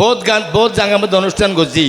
বহুত গান, বহুত জায়গার মধ্যে অনুষ্ঠান করছি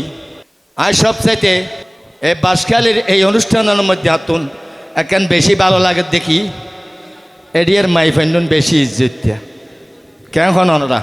আর সব চাইতে এই বাসখালীর এই অনুষ্ঠানের মধ্যে আতুন এখন বেশি ভালো লাগে দেখি। এডিয়ার মাই ফেন্ডুন বেশি ইজ্জত কেন ওনারা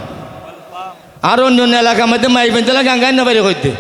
আর অন্য অন্য এলাকার মধ্যে মাই ফেন্ডলা গাঙ্গাই না বাইরে হইতে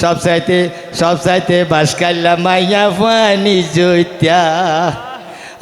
সব চাইতে সব চাইতে বাসকাল্লা মাইয়া ফানি জৈত্যা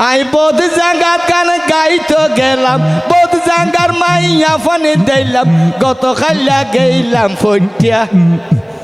আই বোধ জাঙ্গাত কান গাইতো গেলাম বোধ জাঙ্গার মাইয়া ফানি দিলাম গত খাল্লা গেলাম ফটিয়া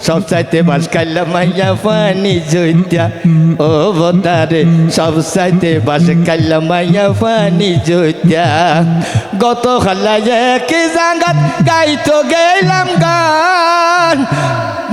সব চাইতে বাস কাল্লা মাইয়া ফানি জৈত্যা ও বতারে সব চাইতে বাস কাল্লা মাইয়া ফানি জৈত্যা গত খাল্লা কি জাঙ্গাত গাইতো গেলাম গান।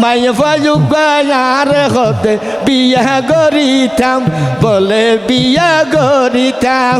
মাইয়া ফাজুগার হতে বিয়া গরিতাম বলে বিয়া গরিতাম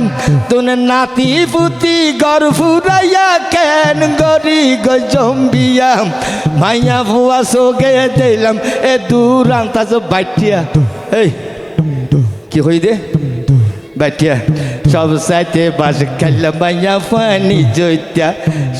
তুন নাতি পুতি গর ফুরাইয়া কেন গরি গজম্বিয়াম মাইয়া ফুয়া সোগে দিলাম এ দূরান্ত বাইটিয়া। এই, কি হই দে সব সাইতে বাস কাল্লা মাইয়া ফানি জৈত্যা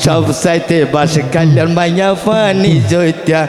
সব সাইতে বাস কাল্লার মাইয়া ফানি জৈত্যা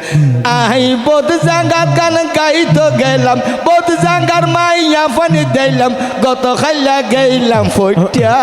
আই, বোধ জাঙ্গার গান গাইতো গেলাম, বোধ জাঙ্গার মাইয়া ফানি দিলাম গত খাল্লা গেলাম ফটিয়া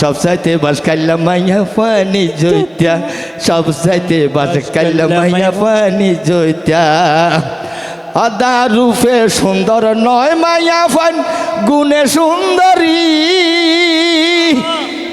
সব সাইতে বাস কাল্লা মাইয়া ফানি জৈত্যা সব সাইতে বাস কাল্লা মাইয়া ফানি। জৈত্যা আদা রূপে সুন্দর নয় মায়া ফান গুণে সুন্দরী।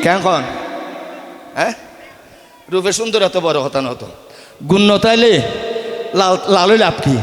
কেন হ্যাঁ রূপে সুন্দর এত বড় কথা নতো গুণ তাইলে লাল লালই লাভ কি?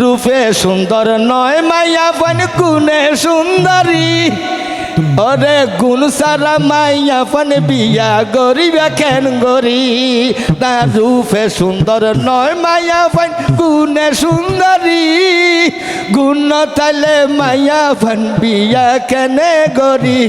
রূপে সুন্দর নয় মায়া ফান গুণে সুন্দরী। অরে গুণ সারা মাইয়া ফান বিয়া গরিবা কেন গরি তার রূপে সুন্দর নয় মায়া ফান গুণে সুন্দরী গুণ তাইলে মাইয়া ফান বিয়া কেনে গরি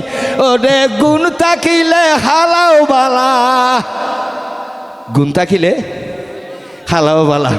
ওরে গুণ থাকিলে হালাও বালা গুণ থাকিলে হালাও বালা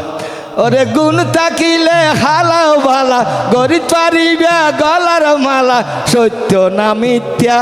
ওরে গুণ থাকিলে হালাও বালা গরি পারিবা গলার মালা। সত্য না মিথ্যা?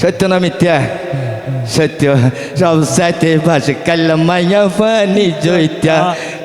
সত্য না মিথ্যা? সত্য। সব সাথে বাস কাল্লা মাইয়া ফানি জৈত্যা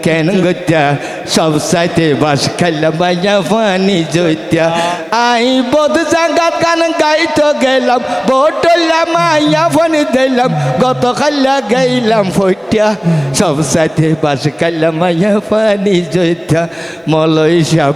কেন গত্যা সব সাথে বাস কাল্লা মাইয়া ফানি জৈত্যা আই বোধ জাঙ্গাত গান গাইতো গেলাম বোটলা মাইয়া ফানি দিলাম, গত খাল্লা গাইলাম ফটিয়া সব সাথে বাস কাল্লা মাইয়া ফানি জৈত্যা মলই সাপ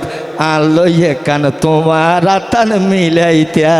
আলোয় কান তোমার আতান মিলাইতা